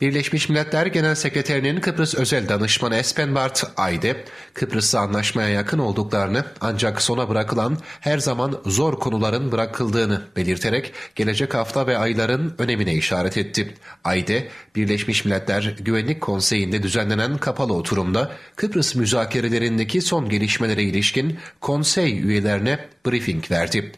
Birleşmiş Milletler Genel Sekreterinin Kıbrıs Özel Danışmanı Espen Bart Ayde, Kıbrıs'la anlaşmaya yakın olduklarını ancak sona bırakılan her zaman zor konuların bırakıldığını belirterek gelecek hafta ve ayların önemine işaret etti. Ayde, Birleşmiş Milletler Güvenlik Konseyi'nde düzenlenen kapalı oturumda Kıbrıs müzakerelerindeki son gelişmelere ilişkin konsey üyelerine briefing verdi.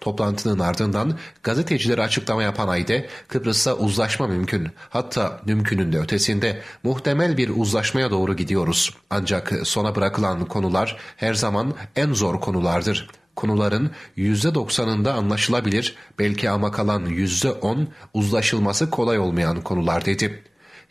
Toplantının ardından gazetecilere açıklama yapan Ayde, Kıbrıs'ta uzlaşma mümkün, hatta mümkünün de ötesinde muhtemel bir uzlaşmaya doğru gidiyoruz. Ancak sona bırakılan konular her zaman en zor konulardır. Konuların %90'ında anlaşılabilir, belki ama kalan %10 uzlaşılması kolay olmayan konular dedi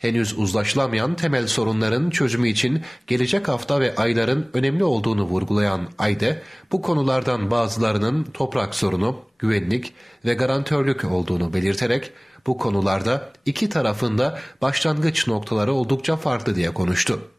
henüz uzlaşılamayan temel sorunların çözümü için gelecek hafta ve ayların önemli olduğunu vurgulayan Ayde, bu konulardan bazılarının toprak sorunu, güvenlik ve garantörlük olduğunu belirterek bu konularda iki tarafında başlangıç noktaları oldukça farklı diye konuştu.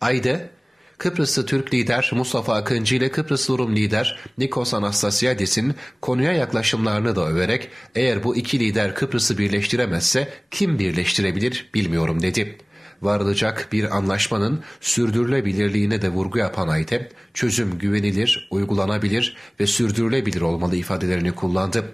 Ayde, Kıbrıslı Türk lider Mustafa Akıncı ile Kıbrıslı Rum lider Nikos Anastasiadis'in konuya yaklaşımlarını da överek eğer bu iki lider Kıbrıs'ı birleştiremezse kim birleştirebilir bilmiyorum dedi. Varılacak bir anlaşmanın sürdürülebilirliğine de vurgu yapan Ayte, çözüm güvenilir, uygulanabilir ve sürdürülebilir olmalı ifadelerini kullandı.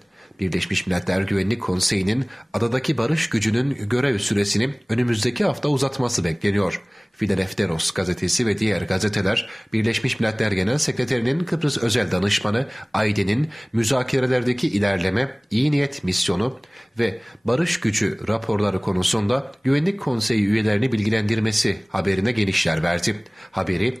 Birleşmiş Milletler Güvenlik Konseyi'nin adadaki barış gücünün görev süresini önümüzdeki hafta uzatması bekleniyor. Fidelefteros gazetesi ve diğer gazeteler Birleşmiş Milletler Genel Sekreterinin Kıbrıs Özel Danışmanı Ayden'in müzakerelerdeki ilerleme, iyi niyet misyonu ve barış gücü raporları konusunda Güvenlik Konseyi üyelerini bilgilendirmesi haberine geniş yer verdi. Haberi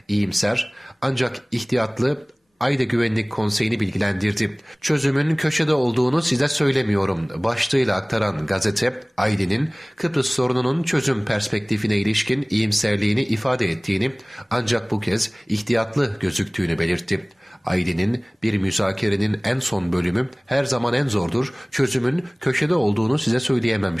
iyimser ancak ihtiyatlı Ayda Güvenlik Konseyi'ni bilgilendirdi. Çözümün köşede olduğunu size söylemiyorum. Başlığıyla aktaran gazete, Ayde'nin Kıbrıs sorununun çözüm perspektifine ilişkin iyimserliğini ifade ettiğini ancak bu kez ihtiyatlı gözüktüğünü belirtti. Aydi'nin bir müzakerenin en son bölümü her zaman en zordur, çözümün köşede olduğunu size söyleyemem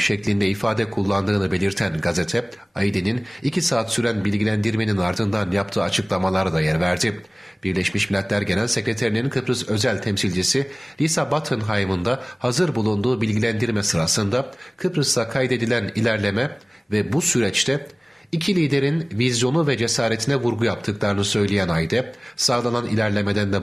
şeklinde ifade kullandığını belirten gazete, Aydi'nin iki saat süren bilgilendirmenin ardından yaptığı açıklamalara da yer verdi. Birleşmiş Milletler Genel Sekreterinin Kıbrıs özel temsilcisi Lisa Bottenheim'ın da hazır bulunduğu bilgilendirme sırasında Kıbrıs'ta kaydedilen ilerleme ve bu süreçte İki liderin vizyonu ve cesaretine vurgu yaptıklarını söyleyen Ayde, sağlanan ilerlemeden de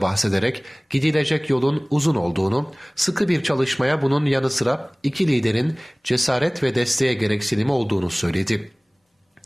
bahsederek gidilecek yolun uzun olduğunu, sıkı bir çalışmaya bunun yanı sıra iki liderin cesaret ve desteğe gereksinimi olduğunu söyledi.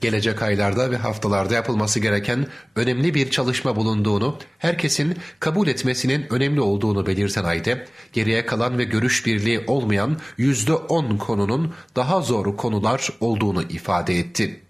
Gelecek aylarda ve haftalarda yapılması gereken önemli bir çalışma bulunduğunu, herkesin kabul etmesinin önemli olduğunu belirten Ayde, geriye kalan ve görüş birliği olmayan %10 konunun daha zor konular olduğunu ifade etti.